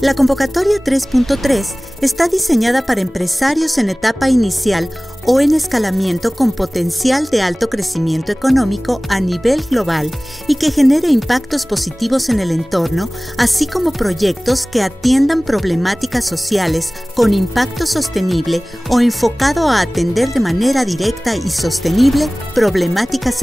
La convocatoria 3.3 está diseñada para empresarios en etapa inicial o en escalamiento con potencial de alto crecimiento económico a nivel global y que genere impactos positivos en el entorno, así como proyectos que atiendan problemáticas sociales con impacto sostenible o enfocado a atender de manera directa y sostenible problemáticas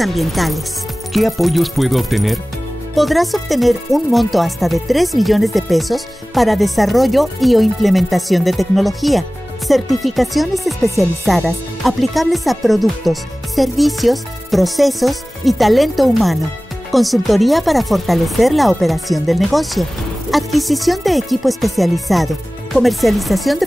ambientales. ¿Qué apoyos puedo obtener? Podrás obtener un monto hasta de 3 millones de pesos para desarrollo y o implementación de tecnología, certificaciones especializadas aplicables a productos, servicios, procesos y talento humano, consultoría para fortalecer la operación del negocio, adquisición de equipo especializado, comercialización de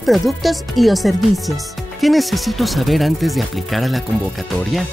productos y o servicios. ¿Qué necesito saber antes de aplicar a la convocatoria?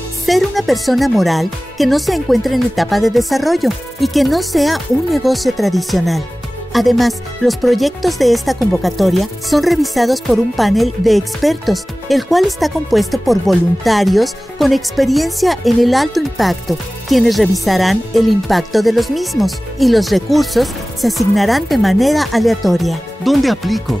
Ser una persona moral que no se encuentre en etapa de desarrollo y que no sea un negocio tradicional. Además, los proyectos de esta convocatoria son revisados por un panel de expertos, el cual está compuesto por voluntarios con experiencia en el alto impacto, quienes revisarán el impacto de los mismos y los recursos se asignarán de manera aleatoria. ¿Dónde aplico?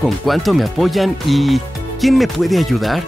¿Con cuánto me apoyan? ¿Y quién me puede ayudar?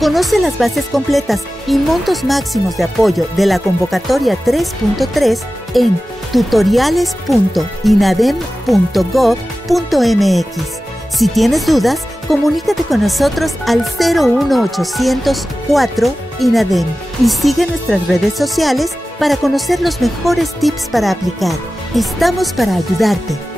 Conoce las bases completas y montos máximos de apoyo de la convocatoria 3.3 en tutoriales.inadem.gov.mx. Si tienes dudas, comunícate con nosotros al 01804 INADEM y sigue nuestras redes sociales para conocer los mejores tips para aplicar. Estamos para ayudarte.